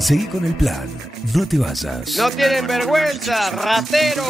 Seguí con el plan. No te vayas. No tienen vergüenza, ratero.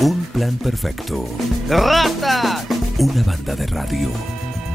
Un plan perfecto. Rata. Una banda de radio.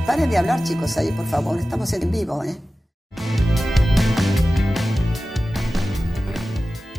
Paren de hablar, chicos, ahí, por favor. Estamos en vivo, ¿eh?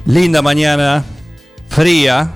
Linda mañana, fría,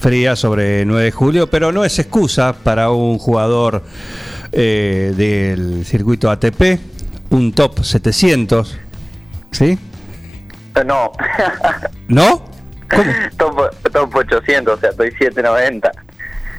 fría sobre 9 de julio, pero no es excusa para un jugador eh, del circuito ATP, un top 700, ¿sí? No. ¿No? ¿Cómo? top, top 800, o sea, estoy 790.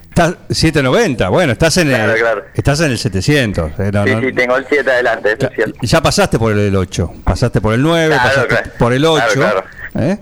Estás 790, bueno, estás en Claro, el claro. estás en el 700. eh, no, sí, no- sí, tengo el 7 adelante, eso es cierto. ya pasaste por el 8, pasaste por el 9, Claro, pasaste por el 8. Claro, ¿eh?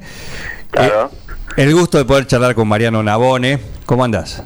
Claro. Eh, el gusto de poder charlar con Mariano Nabone. ¿Cómo andás?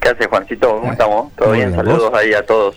¿Qué hace Juancito? ¿Cómo estamos? ¿Todo bien? Saludos ahí a todos.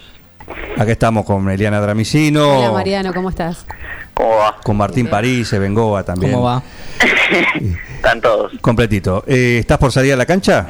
Acá estamos con Eliana Dramicino. Hola Mariano, ¿cómo estás? ¿Cómo va? Con Martín París, Bengoa también. ¿Cómo va? Están todos. Completito. Eh, ¿Estás por salir a la cancha?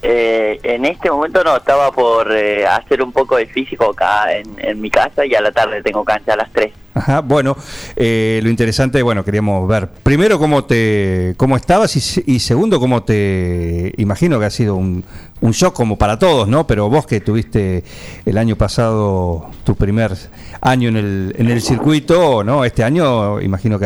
Eh, en este momento no, estaba por eh, hacer un poco de físico acá en, en mi casa y a la tarde tengo cancha a las 3. Ajá, bueno, eh, lo interesante, bueno, queríamos ver primero cómo te, cómo estabas y, y segundo cómo te, imagino que ha sido un, un shock como para todos, ¿no? Pero vos que tuviste el año pasado tu primer año en el, en el circuito, ¿no? Este año imagino que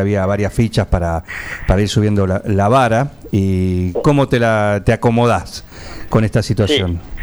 había varias fichas para, para ir subiendo la, la vara y cómo te la, te acomodás con esta situación. Sí,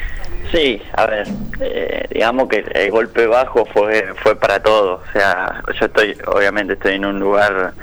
a ver, eh, digamos que el golpe bajo fue fue para todos. O sea, yo estoy, obviamente estoy en un lugar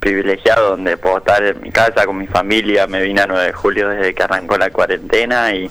privilegiado donde puedo estar en mi casa con mi familia. Me vine a 9 de julio desde que arrancó la cuarentena y,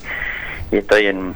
estoy en,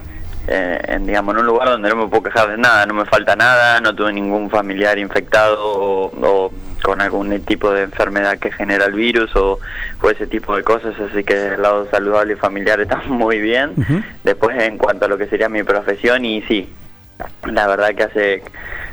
eh, en, digamos, en un lugar donde no me puedo quejar de nada, no me falta nada, no tuve ningún familiar infectado o con algún tipo de enfermedad que genera el virus o, o ese tipo de cosas, así que del lado saludable y familiar está muy bien. Después en cuanto a lo que sería mi profesión y sí, la verdad que hace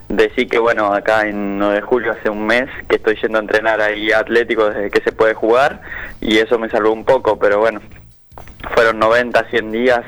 decir que bueno, acá en 9 de julio hace un mes que estoy yendo a entrenar ahí Atlético desde que se puede jugar y eso me salvó un poco, pero bueno, fueron 90, 100 días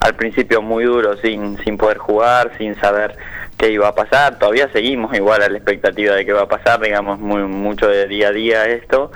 al principio muy duros sin, sin poder jugar, sin saber qué iba a pasar. Todavía seguimos igual a la expectativa de qué va a pasar, digamos, muy mucho de día a día esto.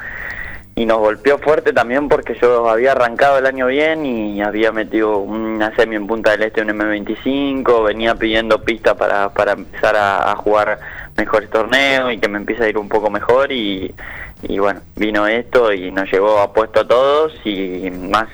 Y nos golpeó fuerte también porque yo había arrancado el año bien y había metido una semi en Punta del Este, un M25, venía pidiendo pista para, para empezar a, a jugar mejores torneos y que me empiece a ir un poco mejor y, y bueno, vino esto y nos llevó a puesto a todos y más,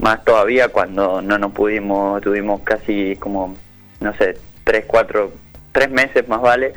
más todavía cuando no nos pudimos, tuvimos casi como, no sé, tres, cuatro, tres meses más vale,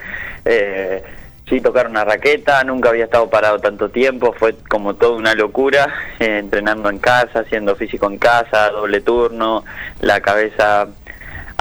eh, sí tocar una raqueta, nunca había estado parado tanto tiempo, fue como toda una locura, eh, entrenando en casa, haciendo físico en casa, doble turno, la cabeza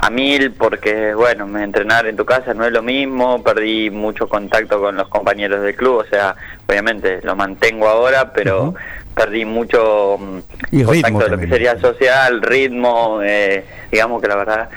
a mil porque bueno entrenar en tu casa no es lo mismo perdí mucho contacto con los compañeros del club o sea obviamente lo mantengo ahora pero perdí mucho mm, Y contacto de lo que sería social ritmo eh, digamos que la verdad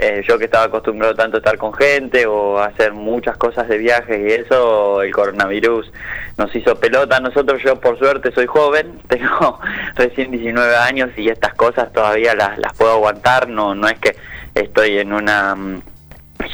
eh, yo que estaba acostumbrado tanto a estar con gente o hacer muchas cosas de viaje y eso, el coronavirus nos hizo pelota. Nosotros, yo por suerte soy joven, tengo recién 19 años y estas cosas todavía las, las puedo aguantar. No, no es que estoy en una... mm,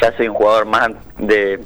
Ya soy un jugador más de,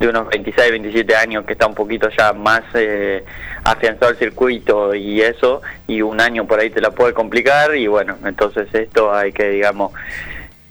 de unos 26, 27 años que está un poquito ya más eh, afianzado al circuito y eso, y un año por ahí te la puede complicar y bueno, entonces esto hay que, digamos,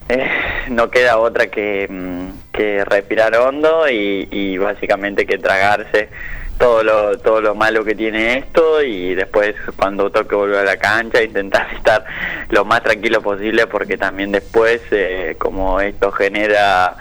eh, no queda otra que, mm, que respirar hondo y, y básicamente que tragarse todo lo todo lo malo que tiene esto y después cuando toque volver a la cancha intentar estar lo más tranquilo posible porque también después eh, como esto genera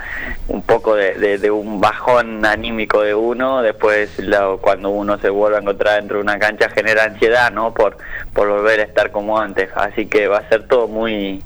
un poco de, de- un bajón anímico de uno después lo- cuando uno se vuelve a encontrar dentro de una cancha genera ansiedad no por por volver a estar como antes. Así que va a ser todo muy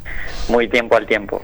muy tiempo al tiempo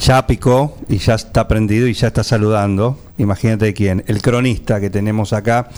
Ya picó y ya está prendido y ya está saludando. Imagínate quién, el cronista que tenemos acá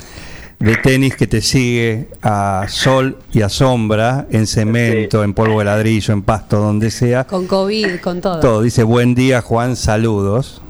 de tenis que te sigue a sol y a sombra, en cemento, Sí. en polvo de ladrillo, en pasto, donde sea. Con COVID, con todo. Todo, dice buen día Juan, saludos.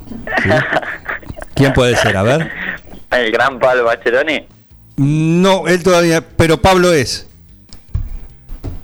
¿Sí? ¿Quién puede ser? A ver. el gran Pablo Bacheroni No, él todavía, pero Pablo es.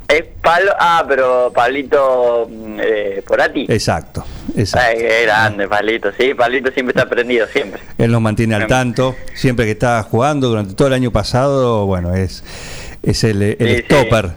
es Pablo ah pero Pablito mm, eh, Porati Exacto, Exacto. Ay, grande, Palito. Sí, Palito siempre está prendido, siempre. Él nos mantiene al tanto, siempre que está jugando durante todo el año pasado, bueno, es, es el, el Sí, stopper.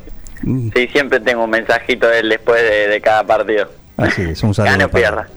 Sí, siempre tengo un mensajito de él después de, de cada partido. Así es, un saludo. Gane o para- pierda.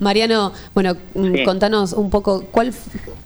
Mariano, bueno, mm, Sí. contanos un poco cuál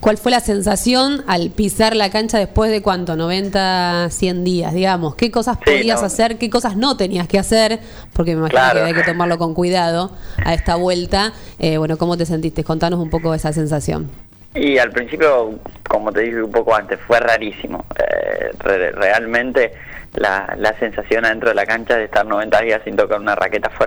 cuál fue la sensación al pisar la cancha después de cuánto, 90, 100 días, digamos. ¿Qué cosas Sí, podías no. hacer, qué cosas no tenías que hacer? Porque me imagino Claro. que hay que tomarlo con cuidado a esta vuelta. Eh, bueno, ¿cómo te sentiste? Contanos un poco esa sensación. Y al principio, como te dije un poco antes, fue rarísimo. Eh, re- realmente la, la sensación adentro de la cancha de estar 90 días sin tocar una raqueta fue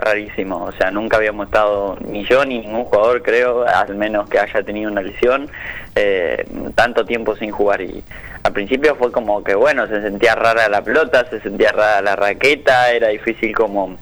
rarísimo. O sea, nunca habíamos estado, ni yo ni ningún jugador creo, al menos que haya tenido una lesión, eh, tanto tiempo sin jugar. Y al principio fue como que, bueno, se sentía rara la pelota, se sentía rara la raqueta, era difícil como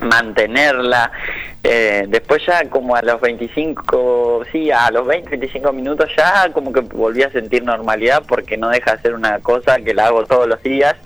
mantenerla. Eh, después ya como a los 25, sí, a los 20, 25 minutos ya como que volví a sentir normalidad porque no deja de ser una cosa que la hago todos los días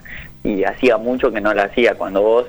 y hacía mucho que no la hacía. Cuando vos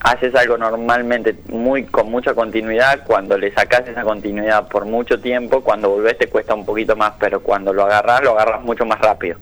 haces algo normalmente muy con mucha continuidad, cuando le sacás esa continuidad por mucho tiempo, cuando volvés te cuesta un poquito más, pero cuando lo agarrás, lo agarras mucho más rápido.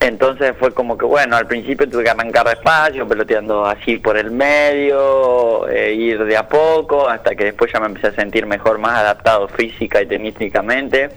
Entonces fue como que, bueno, al principio tuve que arrancar despacio, peloteando así por el medio, eh, ir de a poco, hasta que después ya me empecé a sentir mejor, más adaptado física y tenísticamente.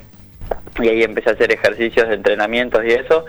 Y ahí empecé a hacer ejercicios de entrenamientos y eso.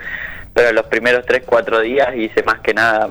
Pero los primeros 3, 4 días hice más que nada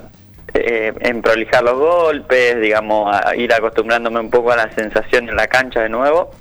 eh, en prolijar los golpes, digamos, a ir acostumbrándome un poco a la sensación en la cancha de nuevo.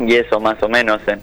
Y eso más o menos en,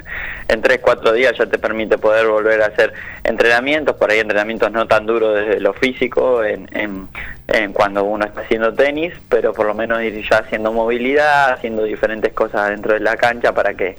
en 3, 4 días ya te permite poder volver a hacer entrenamientos, por ahí entrenamientos no tan duros desde lo físico en, en, en cuando uno está haciendo tenis, pero por lo menos ir ya haciendo movilidad, haciendo diferentes cosas dentro de la cancha para que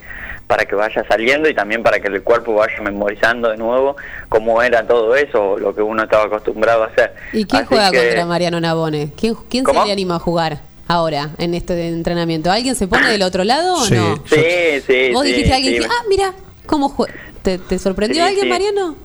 para que vaya saliendo y también para que el cuerpo vaya memorizando de nuevo cómo era todo eso, lo que uno estaba acostumbrado a hacer. ¿Y quién Así juega que- contra Mariano Nabone? ¿Quién, quién se le anima a jugar ahora en este entrenamiento? ¿Alguien se pone del otro lado o Sí. no? Sí, sí, Vos sí, dijiste a alguien sí, ah, mira, ¿cómo jue- ¿Te, te sorprendió Sí, alguien, sí. Mariano?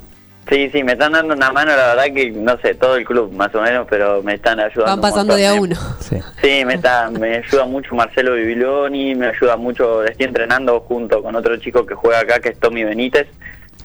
Sí, sí, me están dando una mano, la verdad que no sé, todo el club más o menos, pero me están ayudando. Van pasando de a uno. Sí. Sí, me, está, me ayuda mucho Marcelo Bibiloni, me ayuda mucho, estoy entrenando junto con otro chico que juega acá, que es Tommy Benítez,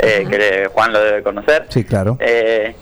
eh, que le- Juan lo debe conocer. Sí, claro. Eh,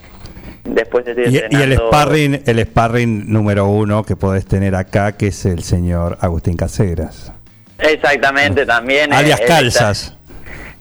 después estoy Y, y entrenando... el sparring, el sparring número uno que podés tener acá, que es el señor Agustín Caseras. Exactamente, también. eh, Alias está- Calzas.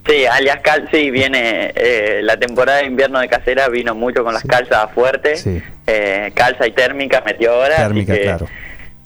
Sí, alias Cal, sí, viene eh, la temporada de invierno de casera, vino mucho con las Sí. calzas fuertes, Sí. eh, calza y térmica metió ahora. Térmica, que, claro.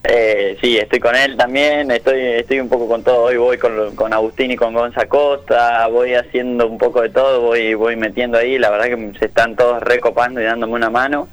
eh, sí, estoy con él también, estoy estoy un poco con todo, hoy voy con, con Agustín y con Gonza Costa, voy haciendo un poco de todo, voy voy metiendo ahí, la verdad que se están todos recopando y dándome una mano.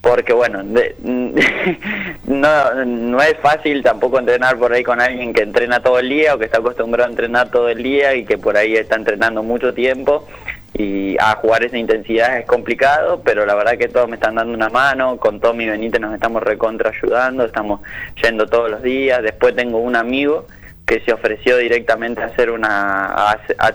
Porque bueno, de- no, no es fácil tampoco entrenar por ahí con alguien que entrena todo el día o que está acostumbrado a entrenar todo el día y que por ahí está entrenando mucho tiempo. Y a jugar esa intensidad es complicado, pero la verdad que todos me están dando una mano, con Tommy Benítez nos estamos recontra ayudando, estamos yendo todos los días, después tengo un amigo que se ofreció directamente a hacer una a, a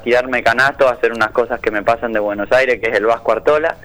tirarme canasto, a hacer unas cosas que me pasan de Buenos Aires, que es el Vasco Artola,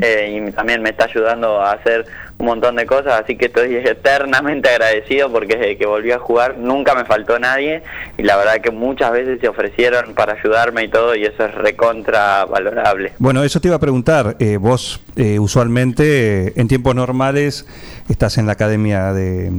eh, y también me está ayudando a hacer un montón de cosas, así que estoy eternamente agradecido porque desde que volví a jugar nunca me faltó nadie y la verdad que muchas veces se ofrecieron para ayudarme y todo y eso es recontra valorable. Bueno, eso te iba a preguntar. eh, vos eh, usualmente en tiempos normales estás en la academia de,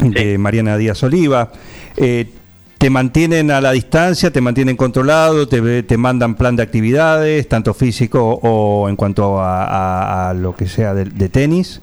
de Sí. Mariana Díaz Oliva. Eh, ¿Te mantienen a la distancia, te mantienen controlado, te, te mandan plan de actividades, tanto físico o en cuanto a, a- a lo que sea de, de tenis?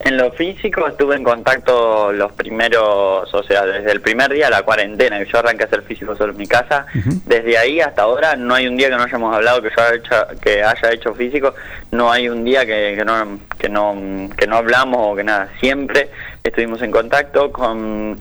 En lo físico estuve en contacto los primeros, o sea, desde el primer día de la cuarentena, que yo arranqué a hacer físico solo en mi casa. Desde ahí hasta ahora no hay un día que no hayamos hablado que yo haya hecho, que haya hecho físico, no hay un día que, que no que no que no hablamos o que nada. Siempre estuvimos en contacto con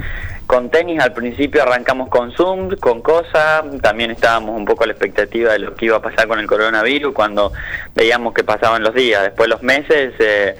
con tenis. Al principio arrancamos con Zoom, con cosas. También estábamos un poco a la expectativa de lo que iba a pasar con el coronavirus cuando veíamos que pasaban los días, después los meses. eh,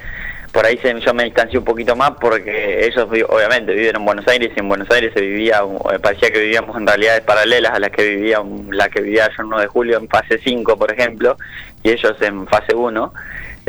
por ahí se, yo me distancié un poquito más porque ellos vi- obviamente viven en Buenos Aires y en Buenos Aires se vivía, eh, parecía que vivíamos en realidades paralelas a las que vivía la que vivía yo en 1 de julio en fase 5 por ejemplo y ellos en fase 1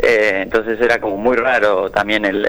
Eh, entonces era como muy raro también el,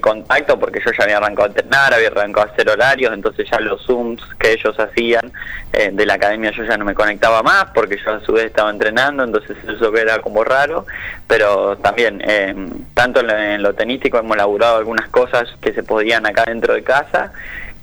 contacto porque yo ya había arrancado a entrenar, había arrancado a hacer horarios, entonces ya los Zooms que ellos hacían eh, de la academia yo ya no me conectaba más porque yo a su vez estaba entrenando, entonces eso era como raro, pero también eh, tanto en lo, en lo tenístico hemos laburado algunas cosas que se podían acá dentro de casa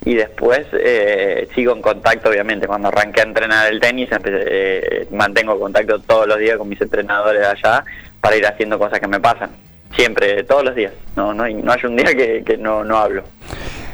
y después eh, sigo en contacto, obviamente, cuando arranqué a entrenar el tenis, empecé, eh, mantengo contacto todos los días con mis entrenadores allá para ir haciendo cosas que me pasan. Siempre, todos los días. No, no, hay, no hay un día que, que no, no hablo.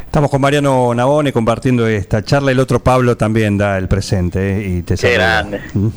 Estamos con Mariano Navone compartiendo esta charla. El otro Pablo también da el presente eh, y te Qué saluda. grande. Mm.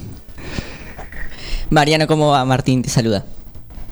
Mariano, ¿cómo va? Martín te saluda.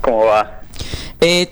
¿Cómo va? Eh,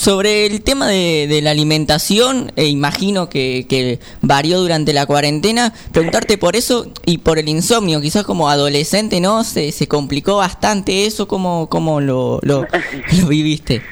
sobre el tema de, de la alimentación, eh, imagino que, que varió durante la cuarentena. Preguntarte por eso y por el insomnio, quizás como adolescente, ¿no? Se, se complicó bastante eso, ¿cómo, cómo lo, lo, lo viviste?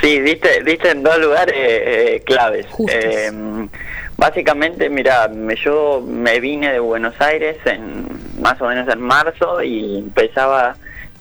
Sí, diste, diste en dos lugares eh, claves. Eh, básicamente, mira, yo me vine de Buenos Aires en más o menos en marzo y empezaba,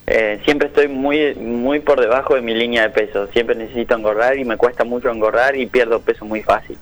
eh, siempre estoy muy muy por debajo de mi línea de peso, siempre necesito engordar y me cuesta mucho engordar y pierdo peso muy fácil.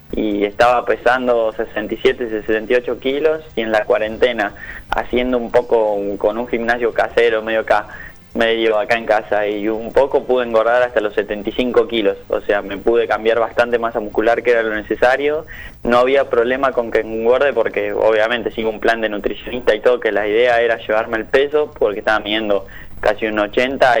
Y estaba pesando 67, 68 kilos y en la cuarentena haciendo un poco con un gimnasio casero medio acá medio acá en casa y un poco pude engordar hasta los 75 kilos, o sea, me pude cambiar bastante masa muscular que era lo necesario, no había problema con que engorde porque obviamente sigo un plan de nutricionista y todo, que la idea era llevarme el peso porque estaba midiendo casi un 80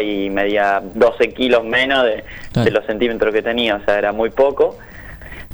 y medía 12 kilos menos de, de los centímetros que tenía, o sea, era muy poco.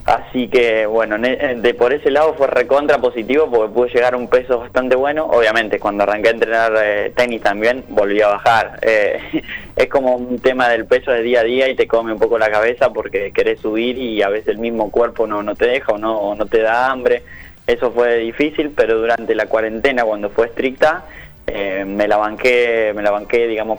Así que bueno, ne- de por ese lado fue recontra positivo porque pude llegar a un peso bastante bueno. Obviamente cuando arranqué a entrenar eh, tenis también volví a bajar. Eh, es como un tema del peso de día a día y te come un poco la cabeza porque querés subir y a veces el mismo cuerpo no, no te deja o no, o no te da hambre. Eso fue difícil, pero durante la cuarentena cuando fue estricta eh, me la banqué, me la banqué, digamos,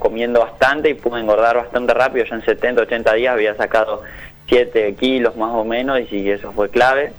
comiendo bastante y pude engordar bastante rápido. Ya en 70, 80 días había sacado 7 kilos más o menos y eso fue clave.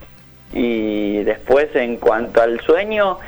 Y después en cuanto al sueño,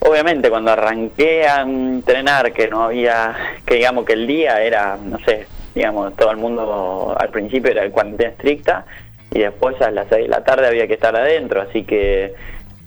obviamente cuando arranqué a entrenar, que no había, que digamos que el día era, no sé, digamos, todo el mundo al principio era cuarentena estricta y después a las 6 de la tarde había que estar adentro, así que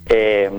eh,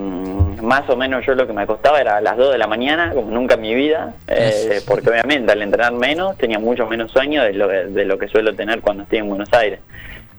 más o menos yo lo que me acostaba era a las 2 de la mañana, como nunca en mi vida, eh, porque obviamente al entrenar menos tenía mucho menos sueño de lo, de lo que suelo tener cuando estoy en Buenos Aires.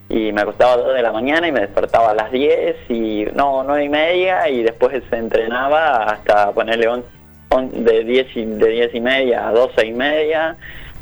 Y me acostaba a las 2 de la mañana y me despertaba a las 10 y no, 9 y media y después se entrenaba hasta ponerle on- on- de 10 y, de 10 y media a 12 y media.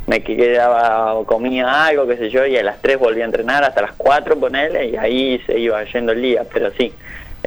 Me quedaba o comía algo, qué sé yo, y a las 3 volví a entrenar hasta las 4 ponerle y ahí se iba yendo el día. Pero sí,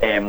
eh,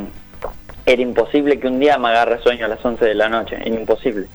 era imposible que un día me agarre sueño a las 11 de la noche, era imposible.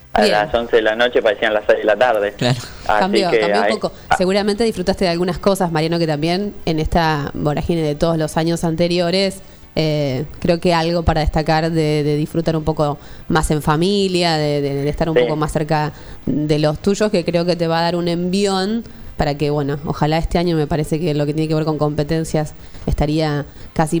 A Bien. las 11 de la noche parecían las 6 de la tarde. Claro. Así Cambió, que cambió un poco. ah, Seguramente disfrutaste de algunas cosas, Mariano, que también en esta vorágine de todos los años anteriores, eh, creo que algo para destacar de, de disfrutar un poco más en familia, de, de- de estar un Sí. poco más cerca de los tuyos, que creo que te va a dar un envión para que, bueno, ojalá este año me parece que lo que tiene que ver con competencias estaría casi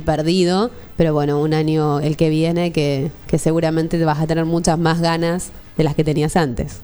perdido, pero bueno, un año el que viene que, que seguramente te vas a tener muchas más ganas de las que tenías antes.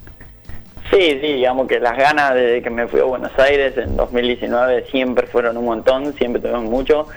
Sí, sí, digamos que las ganas de que me fui a Buenos Aires en 2019 siempre fueron un montón, siempre tuvimos mucho,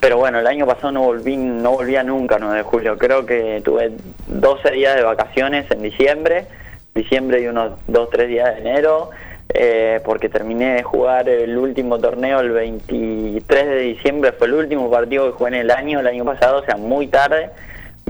pero bueno, el año pasado no volví, no volvía nunca, 9 de julio, creo que tuve 12 días de vacaciones en diciembre, diciembre y unos 2, 3 días de enero, eh, porque terminé de jugar el último torneo el 23 de diciembre, fue el último partido que jugué en el año, el año pasado, o sea, muy tarde,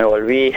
me volví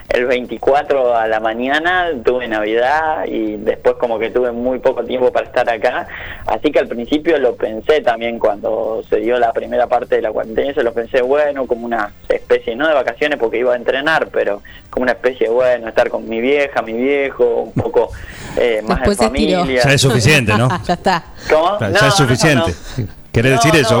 el 24 a la mañana, tuve Navidad y después como que tuve muy poco tiempo para estar acá, así que al principio lo pensé también cuando se dio la primera parte de la cuarentena, se lo pensé bueno, como una especie, no de vacaciones porque iba a entrenar, pero como una especie, bueno, estar con mi vieja, mi viejo, un poco eh, más Después en familia. Ya es suficiente, ¿no? ya está. ¿Cómo? Ya No, es no, suficiente. no. ¿Querés No, decir eso? no.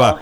Va.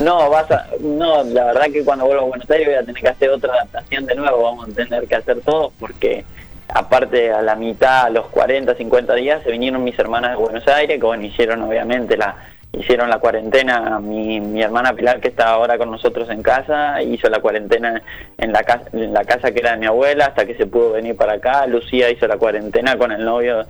No, vas a, no, la verdad que cuando vuelvo a Buenos Aires voy a tener que hacer otra adaptación de nuevo, vamos a tener que hacer todo porque aparte a la mitad, a los 40, 50 días, se vinieron mis hermanas de Buenos Aires, que bueno, hicieron obviamente la, hicieron la cuarentena, mi, mi hermana Pilar que está ahora con nosotros en casa, hizo la cuarentena en la, casa, en la casa que era de mi abuela hasta que se pudo venir para acá, Lucía hizo la cuarentena con el novio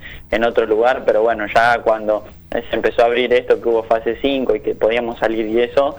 en otro lugar, pero bueno, ya cuando se empezó a abrir esto, que hubo fase 5 y que podíamos salir y eso,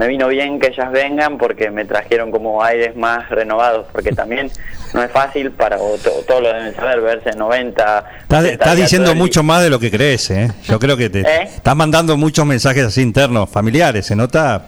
me vino bien que ellas vengan porque me trajeron como aires más renovados, porque también no es fácil para, o to- todos lo deben saber, verse 90... Estás, 80 estás días diciendo todo mucho más de lo que crees, ¿eh? Yo creo que te ¿Eh? estás mandando muchos mensajes así internos, familiares, se nota.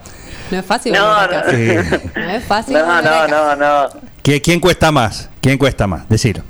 No es fácil. No, no. Sí. No es fácil. No, no, no, no. ¿Qui- ¿Quién cuesta más? ¿Quién cuesta más? Decir.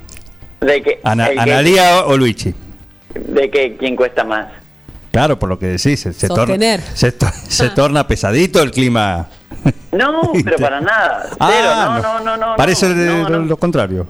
De que, Ana, que- ¿Analía o Luigi? de que quién cuesta más. Claro, por lo que decís, se, se torna, se, to- se torna pesadito el clima. No, pero para nada. Cero, Ah, no, no, no, no. Parece no, no. lo contrario.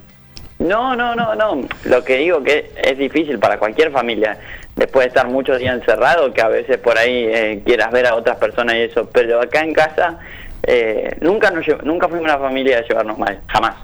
No, no, no, no. Lo que digo que es difícil para cualquier familia, después de estar muchos días encerrado, que a veces por ahí eh, quieras ver a otras personas y eso, pero acá en casa eh, nunca nos nunca fuimos una familia de llevarnos mal, jamás.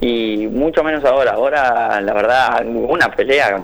Y mucho menos ahora. Ahora, la verdad, una pelea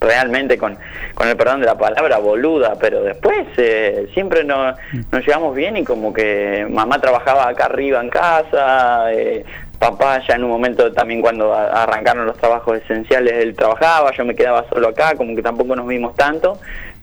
realmente con, con el perdón de la palabra boluda, pero después eh, siempre nos, nos llevamos bien y como que mamá trabajaba acá arriba en casa, eh, papá ya en un momento también cuando arrancaron los trabajos esenciales él trabajaba, yo me quedaba solo acá, como que tampoco nos vimos tanto,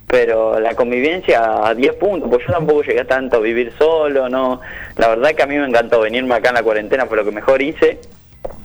pero la convivencia a 10 puntos, pues yo tampoco llegué tanto a vivir solo, no, la verdad que a mí me encantó venirme acá en la cuarentena, fue lo que mejor hice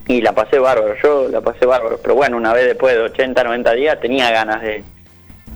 y la pasé bárbaro, yo la pasé bárbaro, pero bueno, una vez después de 80, 90 días tenía ganas de,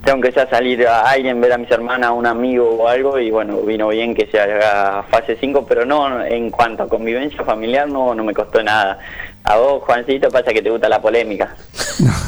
tengo que ya salir a alguien, ver a mis hermanas, un amigo o algo, y bueno, vino bien que se haga fase 5, pero no en cuanto a convivencia familiar, no, no me costó nada. A vos, Juancito, pasa que te gusta la polémica.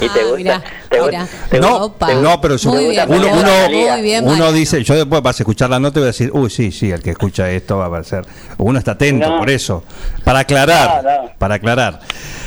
Y te Ah, gusta, mirá, te gusta- mirá. te No, gusta- Opa. te gusta- no, pero yo- Muy bien, uno, uno, Muy bien, uno Mariano. dice, yo después vas a escuchar la nota y voy a decir, uy, sí, sí, el que escucha esto va a ser. Uno está atento No. por eso. Para aclarar, No, no. para aclarar.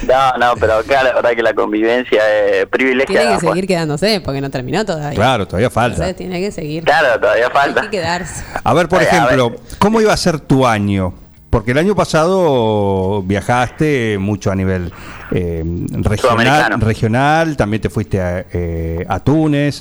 No, no, pero acá la verdad que la convivencia es privilegiada. Tiene que seguir quedándose porque no terminó todavía. Claro, todavía falta. Entonces tiene que seguir. Claro, todavía falta. Hay que quedarse. A ver, por Ay, a ejemplo, ver. ¿cómo iba a ser tu año? Porque el año pasado viajaste mucho a nivel eh, regional, regional, también te fuiste a, eh, a Túnez.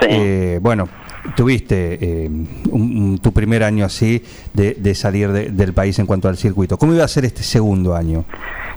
Sí. Eh, bueno, tuviste eh, un- un- tu primer año así de, de salir de- del país en cuanto al circuito. ¿Cómo iba a ser este segundo año?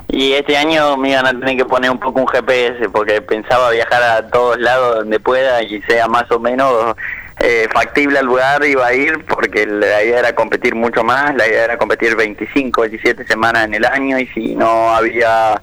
Y este año me iban a tener que poner un poco un GPS porque pensaba viajar a todos lados donde pueda y sea más o menos eh, factible al lugar iba a ir porque la idea era competir mucho más, la idea era competir 25, 27 semanas en el año y si no había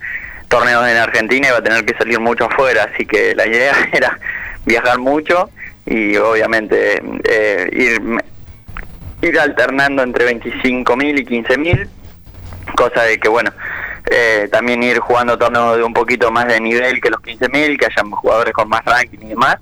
torneos en Argentina iba a tener que salir mucho afuera, así que la idea era viajar mucho y obviamente eh, ir, ir alternando entre 25.000 y 15.000 cosa de que bueno eh, también ir jugando torneos de un poquito más de nivel que los 15.000 que hayan jugadores con más ranking y demás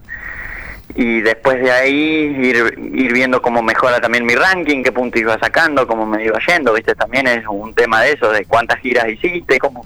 y después de ahí ir, viendo cómo mejora también mi ranking, qué punto iba sacando, cómo me iba yendo, viste, también es un tema de eso, de cuántas giras hiciste, cómo,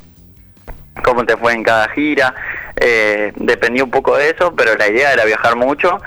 cómo te fue en cada gira, eh, dependía un poco de eso, pero la idea era viajar mucho.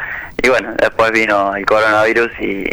Y bueno, después vino el coronavirus y,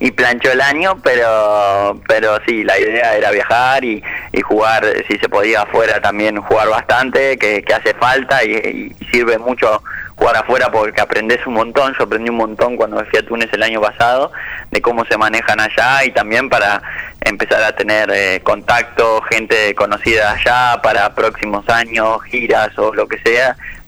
y planchó el año, pero pero sí, la idea era viajar y, y jugar, si se podía afuera también jugar bastante, que, que hace falta y sirve mucho jugar afuera porque aprendes un montón, yo aprendí un montón cuando me fui a Túnez el año pasado, de cómo se manejan allá y también para empezar a tener eh, contacto, gente conocida allá para próximos años, giras o lo que sea,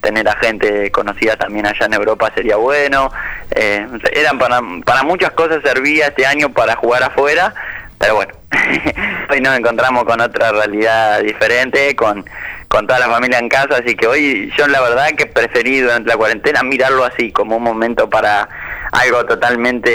tener a gente conocida también allá en Europa sería bueno. Eh, eran para, para muchas cosas servía este año para jugar afuera, pero bueno, hoy nos encontramos con otra realidad diferente, con, con toda la familia en casa, así que hoy yo la verdad que preferí durante la cuarentena mirarlo así, como un momento para algo totalmente,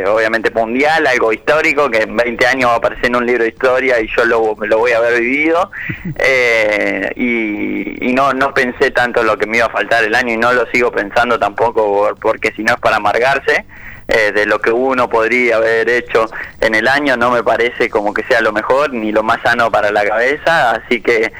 eh, obviamente mundial, algo histórico, que en 20 años va a aparecer en un libro de historia y yo lo, lo voy a haber vivido, eh, y, y no, no pensé tanto en lo que me iba a faltar el año y no lo sigo pensando tampoco, por- porque si no es para amargarse. eh, de lo que uno podría haber hecho en el año no me parece como que sea lo mejor ni lo más sano para la cabeza, así que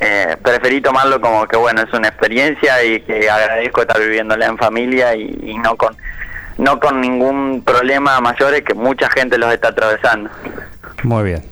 eh, preferí tomarlo como que bueno, es una experiencia y que agradezco estar viviéndola en familia y, y no con no con ningún problema mayores que mucha gente los está atravesando. Muy bien.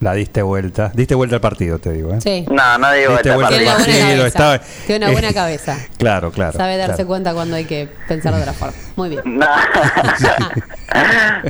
La diste vuelta. Diste vuelta al partido, te digo. ¿eh? Sí. No, no digo Diste vuelta al Tiene una parte. buena partido. cabeza. estaba- Tiene una buena cabeza. Claro, claro. Sabe darse claro. cuenta cuando hay que pensar de otra forma. Muy bien. No.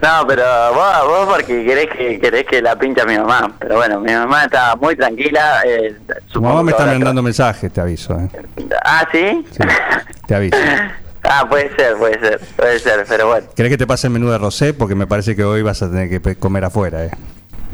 no, pero vos, vos porque querés que querés que la pincha mi mamá. Pero bueno, mi mamá está muy tranquila. Eh, Tu mamá me está mandando mensajes, te aviso. ¿eh? Ah, ¿sí? Sí, te aviso. ah, puede ser, puede ser, puede ser, pero bueno. ¿Querés que te pase el menú de Rosé? Porque me parece que hoy vas a tener que comer afuera. ¿eh?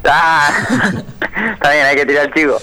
Ah, está bien, hay que tirar el chivo.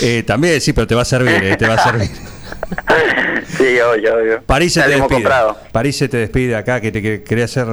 Eh, también, sí, pero te va a servir, ¿eh? te va a servir. sí, obvio, obvio. París se Ya te despide. comprado. París se te despide acá, que te que- quería hacer...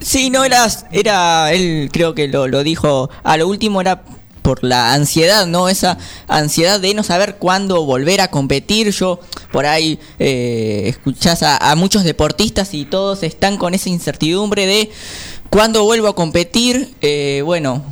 Sí, no, era, era él creo que lo, lo dijo, a lo último era por la ansiedad, ¿no? Esa ansiedad de no saber cuándo volver a competir. Yo por ahí eh, escuchás a, muchos deportistas y todos están con esa incertidumbre de cuándo vuelvo a competir. Eh, bueno,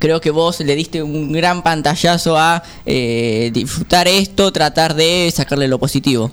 creo que vos le diste un gran pantallazo a eh, disfrutar esto, tratar de sacarle lo positivo.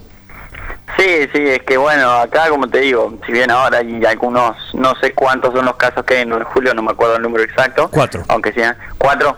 Sí, sí, es que bueno, acá como te digo, si bien ahora hay algunos, no sé cuántos son los casos que hay en julio, no me acuerdo el número exacto. Cuatro. Aunque sean cuatro.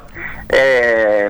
Eh,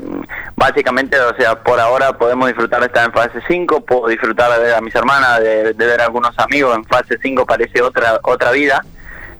básicamente, o sea, por ahora podemos disfrutar de estar en fase 5, puedo disfrutar de ver a mis hermanas, de, de ver a algunos amigos en fase 5, parece otra, otra vida.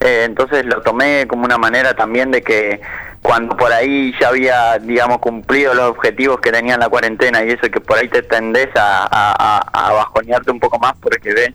Eh, entonces lo tomé como una manera también de que cuando por ahí ya había, digamos, cumplido los objetivos que tenía en la cuarentena y eso que por ahí te tendés a, a, a- a un poco más porque ves,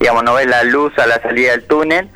digamos, no ves la luz a la salida del túnel.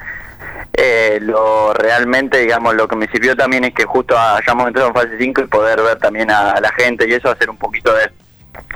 Eh, lo realmente, digamos, lo que me sirvió también es que justo hayamos entrado en fase 5 y poder ver también a la gente y eso, hacer un poquito de,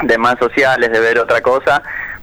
de más sociales, de ver otra cosa,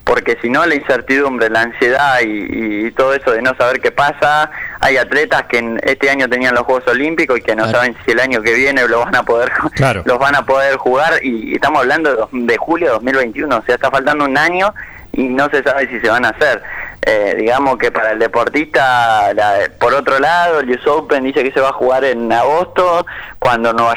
porque si no la incertidumbre, la ansiedad y, y todo eso de no saber qué pasa, hay atletas que en- este año tenían los Juegos Olímpicos y que no Claro. saben si el año que viene lo van a poder Claro. los van a poder jugar y, y estamos hablando de, de julio de 2021, o sea, está faltando un año y no se sabe si se van a hacer. Eh, digamos que para el deportista, la- por otro lado, el US Open dice que se va a jugar en agosto, cuando en Nueva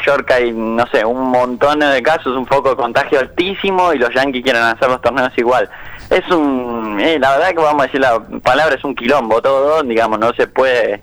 York hay, no sé, un montón de casos, un foco de contagio altísimo y los Yankees quieren hacer los torneos igual. Es un, eh, la verdad que vamos a decir la palabra, es un quilombo todo, digamos, no se puede,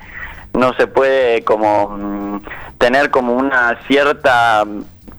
no se puede como mm, tener como una cierta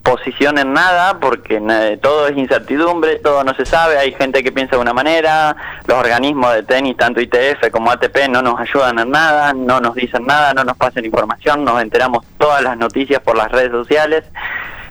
posición en nada porque na- todo es incertidumbre, todo no se sabe, hay gente que piensa de una manera, los organismos de tenis, tanto ITF como ATP, no nos ayudan en nada, no nos dicen nada, no nos pasan información, nos enteramos todas las noticias por las redes sociales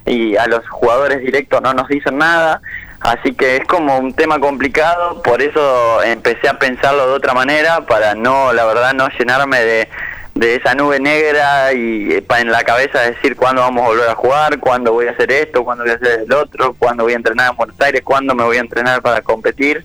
y a los jugadores directos no nos dicen nada. Así que es como un tema complicado, por eso empecé a pensarlo de otra manera, para no, la verdad, no llenarme de, de esa nube negra y eh, en la cabeza decir cuándo vamos a volver a jugar, cuándo voy a hacer esto, cuándo voy a hacer el otro, cuándo voy a entrenar en Buenos Aires, cuándo me voy a entrenar para competir,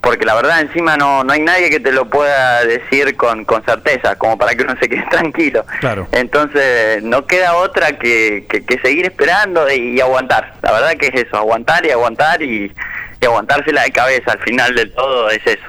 porque la verdad encima no, no hay nadie que te lo pueda decir con, con certeza, como para que uno se quede tranquilo. Claro. Entonces no queda otra que, que, que seguir esperando y, y aguantar. La verdad que es eso, aguantar y aguantar y, y aguantársela de cabeza. Al final del todo es eso.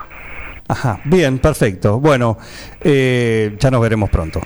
Ajá, bien, perfecto. Bueno, eh, ya nos veremos pronto.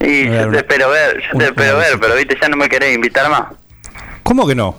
Y yo te una- espero ver, yo te espero ver, visita. pero viste, ya no me querés invitar más. ¿Cómo que no?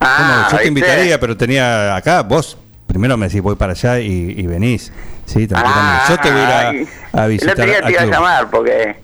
Ah, ¿Cómo? Yo te invitaría, pero tenía acá, vos primero me decís voy para allá y, y venís. Sí. Ah, Yo te voy a ay. a, a visitar. El otro día te iba a llamar porque...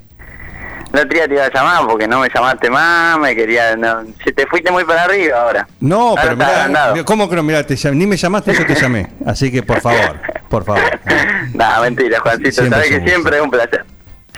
El otro día te iba a llamar porque no me llamaste más, me quería... No, si te fuiste muy para arriba ahora. No, Ahora pero mirá, ¿cómo que no? Mirá, te llamé- ni me llamaste, yo te llamé. Así que por favor, por favor. No, mentira, Juancito. Sabes es que siempre es un placer.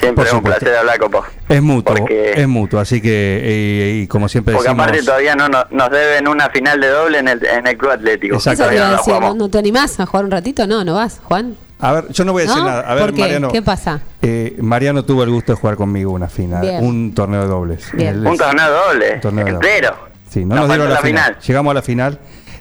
Siempre es un supuesto. placer hablar con vos. Es mutuo, Porque- es mutuo, así que, eh, y como siempre Porque decimos... aparte todavía no, no- nos deben una final de doble en el, en el Club Atlético. Exacto. Eso te iba a no la decir, ¿no, no te animás a jugar un ratito? No, no vas, Juan. A ver, yo no voy a decir ¿No? nada. A ver, ¿Por qué? Mariano. ¿Qué pasa? eh, Mariano tuvo el gusto de jugar conmigo una final, Bien. un torneo de dobles. Un torneo doble, un torneo de dobles. entero. Sí, no nos, falta dieron la, final. Llegamos a la final,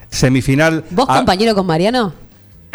semifinal. ¿Vos, Ah, compañero con Mariano?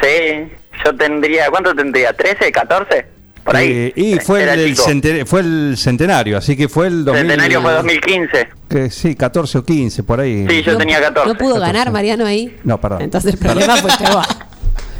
Sí, yo tendría, ¿cuánto tendría? ¿13, 14? Por ahí. eh, y fue el, centen- fue el centenario, así que fue el 2000, Centenario fue 2015. que sí, 14 o 15, por ahí. Sí, yo no, tenía 14. ¿No pudo 14. ganar Mariano ahí? No, perdón. Entonces el problema fue vos.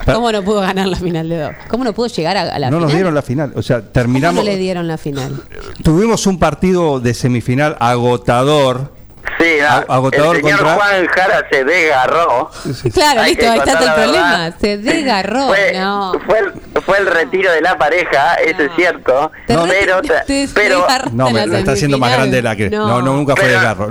Per- ¿Cómo no pudo ganar la final de dos? ¿Cómo no pudo llegar a, la no final? nos dieron la final, o sea, ¿Cómo terminamos. no le dieron la final? Tuvimos un partido de semifinal agotador, Sí, A- no, agotador el señor contra- Juan Jara se desgarró. Claro, listo, ahí está el problema. Se desgarró. Fue, no. fue, el, fue el retiro de la pareja, eso es cierto. Te re- pero, te pero, No, me la lo está haciendo más grande de la que. No, No. no, nunca fue Pero- desgarro.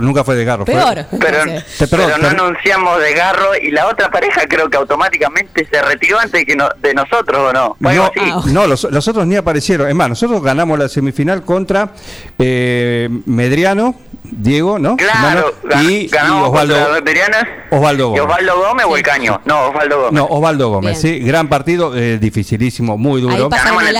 Nunca fue desgarro. fue- Peor. pero, entonces. Te- perdón, pero no perdón. anunciamos desgarro y la otra pareja creo que automáticamente se retiró antes que no- de nosotros o no. Fue algo No, así. Ah, no, los, los otros ni aparecieron. Es más, nosotros ganamos la semifinal contra eh, Medriano, Diego, ¿no? Claro, Hermano, y, y ganamos Osvaldo. veteranos. Osvaldo ¿Y Gómez. Osvaldo Gómez o el Caño? No, Osvaldo Gómez. No, Osvaldo Gómez, Bien. sí. Gran partido, eh, dificilísimo, muy duro. Ahí pasa- Ganamos en el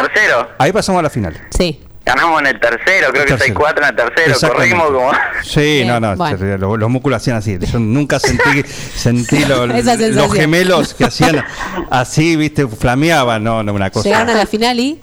tercero. Ahí pasamos a la final. Sí. Ganamos en el tercero, creo que Tercero. 6-4 en el tercero. Corrimos como... Sí, Bien, no, no, bueno. los, los músculos hacían así. Yo nunca sentí, sentí lo- los gemelos que hacían así, viste, flameaban, no, no, una cosa. Llegaron a la final y.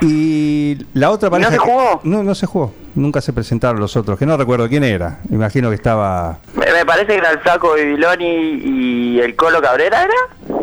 Y la otra pareja. se que- jugó? No, no se jugó. Nunca se presentaron los otros, que no recuerdo quién era. Imagino que estaba. Me, me parece que era el Flaco Bibiloni y el Colo Cabrera, ¿era?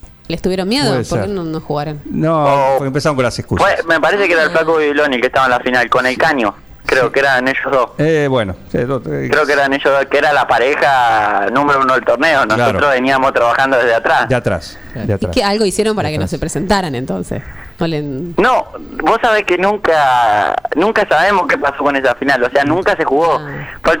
¿Les tuvieron miedo? Puede ¿Por qué no, no jugaron? No, Oh. porque empezaron con las excusas. Fue- me parece que era el Flaco Bibiloni el que estaba en la final, con el Caño. Creo que eran ellos dos. Eh, bueno, eh, Creo que eran ellos dos, que era la pareja número uno del torneo. Nosotros Claro. veníamos trabajando desde atrás. de atrás. De ¿Y atrás. qué algo hicieron para De que no se presentaran entonces? No vos sabés que nunca nunca sabemos qué pasó con esa final, o sea, nunca se jugó. Ah. Fue el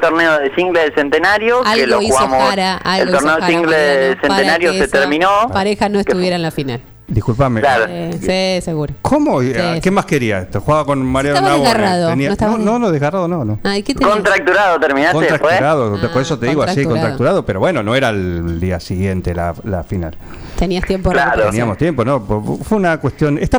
torneo de single del centenario, que Algo lo hizo jugamos. Jara, algo el torneo hizo Jara, single del centenario que se esa terminó. pareja no estuviera en la final. Disculpame. Claro. Eh, sí, seguro. ¿Cómo? Sí, ¿Qué sí. más quería? ¿Te jugaba con Mariano Estaba Nabone? desgarrado, Tenía- no estaba no, no, no, desgarrado no, no. Ay, ¿qué? Contracturado terminaste después. Contracturado, Ah, por eso te digo así, contracturado. contracturado, pero bueno, no era el día siguiente la, la final. Tenías tiempo Claro. Teníamos tiempo, ¿no? Fue una cuestión. Está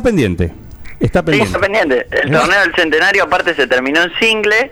pendiente. Está Sí, pendiente. está pendiente. El ¿Eh? torneo del centenario aparte se terminó en single,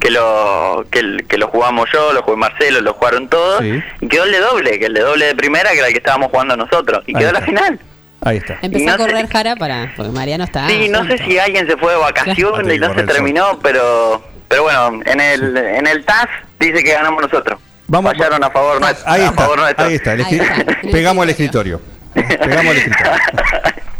que lo que, lo jugamos yo, lo jugué Marcelo, lo jugaron todos, Sí. y quedó el de doble, que el de doble de primera, que era el que estábamos jugando nosotros, y Ahí quedó la final. Ahí está. Empezó no a correr sé- Jara para. Porque Mariano está. Sí, no sé si alguien se fue de vacaciones y no se terminó, pero pero bueno, en el en el TAS dice que ganamos nosotros. Vamos- Fallaron a favor nuestro. Ahí a está, favor nuestro. ahí está. el Ahí está, Pegamos el escritorio. Pegamos el escritorio.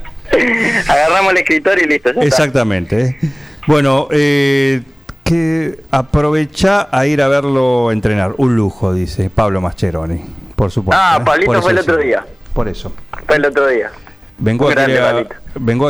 Agarramos el escritorio y listo. está. Exactamente. Bueno, eh, que aprovecha a ir a verlo entrenar. Un lujo, dice Pablo Mascheroni. Por supuesto. Ah, ¿eh? Pablito fue el otro día. Por eso. Fue el otro día. Vengo Un a, grande,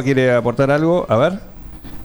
quiere aportar algo. A ver.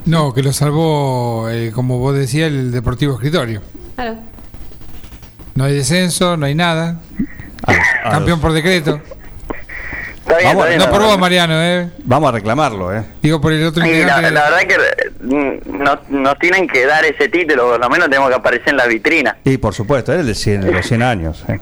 No, que lo salvó, eh, como vos decías, el Deportivo Escritorio. Claro. No hay descenso, no hay nada. A los- a Campeón por decreto. Está bien, Vamos, está bien. No por vos, Mariano, ¿eh? Vamos a reclamarlo, ¿eh? Digo por el otro Sí, la, la verdad que mm, nos, nos tienen que dar ese título, por lo menos tenemos que aparecer en la vitrina. Y por supuesto, era el de 100, de los 100 años. ¿eh?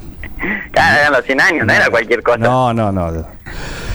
Ya eran los 100 años, no, era cualquier cosa. No, no, no.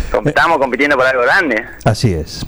Com- Estábamos compitiendo por algo grande. Así es.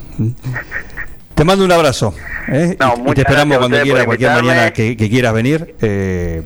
Te mando un abrazo. ¿eh? No, y, te esperamos cuando quieras, cualquier mañana que, que quieras venir, eh,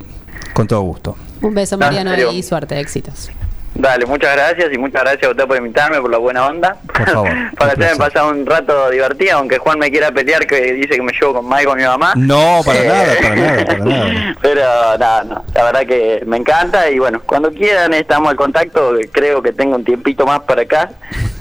con todo gusto. Un beso, en Mariano, y suerte, éxitos. Dale, muchas gracias y muchas gracias a usted por invitarme, por la buena onda. Por favor, Para hacerme placer. pasar un rato divertido, aunque Juan me quiera pelear que dice que me llevo con Mike con mi mamá. No, para Eh, nada, para nada, para nada. Pero nada, no, la verdad que me encanta y bueno, cuando quieran estamos al contacto, creo que tengo un tiempito más para acá,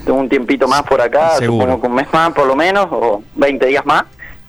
tengo un tiempito más por acá, Seguro. supongo que un mes más por lo menos, o 20 días más.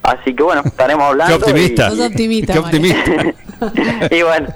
Así que bueno, estaremos Qué hablando. optimista. Sos optimista, Qué optimista. Y, y bueno,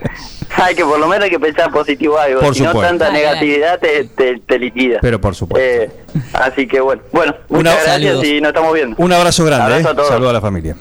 hay que por lo menos hay que pensar positivo algo, Por si no supuesto. tanta Dale, dale. negatividad te, te, te liquida. Pero por supuesto. Eh, así que bueno, bueno, Una- muchas gracias Saludos. y nos estamos viendo. Un abrazo grande, Abrazo ¿eh? a todos. Saludos a la familia.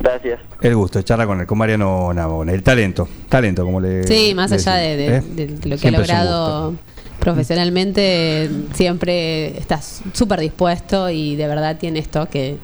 Gracias. El gusto de charlar con el con Mariano Navone. El talento, talento, como le. Sí, más le allá de, de- decimos, ¿eh? de lo que ha Siempre logrado profesionalmente, siempre estás súper dispuesto y de verdad tiene esto que,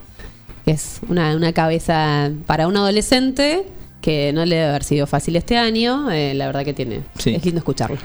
que es una, una cabeza para un adolescente que no le debe haber sido fácil este año. eh, la verdad que tiene. Sí. Es lindo escucharlo.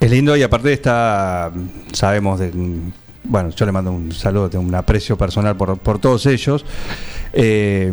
Es lindo y aparte está, sabemos de, bueno, yo le mando un saludo, tengo un aprecio personal por, por todos ellos, eh,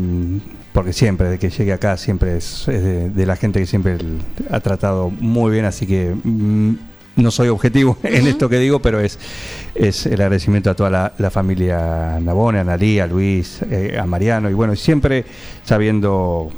porque siempre, de que llegue acá, siempre es, es de, de la gente que siempre ha tratado muy bien, así que mm, no soy objetivo en esto que digo, pero es, es el agradecimiento a toda la, la familia Nabone, a Nalí, a Luis, eh, a Mariano, y bueno, siempre sabiendo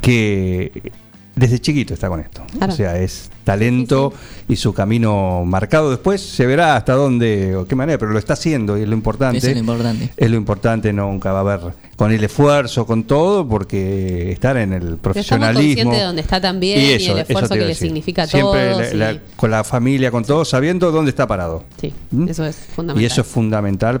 que desde chiquito está con esto. Claro. O sea, es talento y su camino marcado. Después se verá hasta dónde o qué manera, pero lo está haciendo y es lo importante. Eso es lo importante. Es lo importante, nunca va a haber con el esfuerzo, con todo, porque estar en el profesionalismo. de dónde está también y, eso, el eso esfuerzo que le significa a Siempre todos. la- y- la- con la familia, con todo, sabiendo dónde está parado. Sí, ¿Mm? eso es fundamental. Y eso es fundamental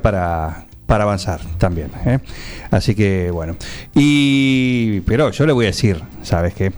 para, para avanzar también. ¿eh? Así que, bueno. Y, pero yo le voy a decir, ¿sabes qué?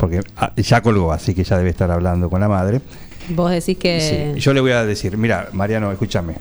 Porque ah, ya colgó, así que ya debe estar hablando con la madre. Vos decís que. Sí, yo le voy a decir, mira, Mariano, escúchame.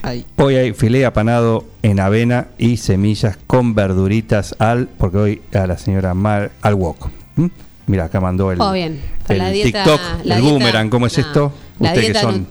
Ay. Hoy hay filé apanado en avena y semillas con verduritas al, porque hoy a la señora Mar, al wok. ¿Mm? Mira, acá mandó el, Oh, bien. Para el la dieta, TikTok, la el dieta- boomerang, ¿cómo es no, esto? Ustedes que son,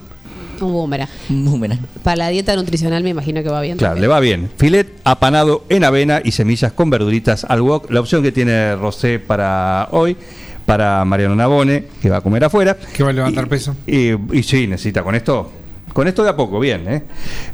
un boomerang. Un boomerang. Para la dieta nutricional me imagino que va bien. claro, también. le va bien. Filet apanado en avena y semillas con verduritas al wok. La opción que tiene Rosé para hoy, para Mariano Nabone, que va a comer afuera. Que va a levantar Y- peso. Y, y sí, necesita con esto. Con esto de a poco, bien, ¿eh?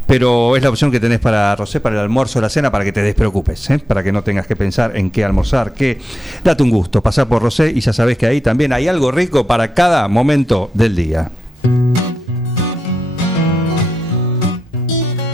Pero es la opción que tenés para Rosé, para el almuerzo o la cena, para que te despreocupes, ¿eh? Para que no tengas que pensar en qué almorzar, qué. Date un gusto, pasá por Rosé y ya sabés que ahí también hay algo rico para cada momento del día.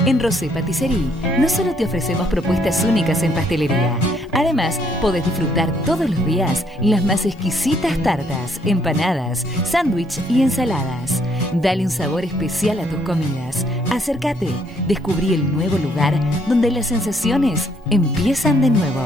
En Rosé Patisserie no solo te ofrecemos propuestas únicas en pastelería, además podés disfrutar todos los días las más exquisitas tartas, empanadas, sándwich y ensaladas. Dale un sabor especial a tus comidas. Acércate, descubrí el nuevo lugar donde las sensaciones empiezan de nuevo.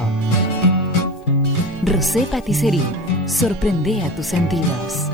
Rosé Patisserie, sorprende a tus sentidos.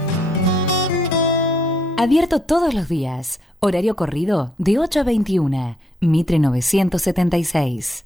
Abierto todos los días. Horario corrido de 8 a 21. Mitre 976.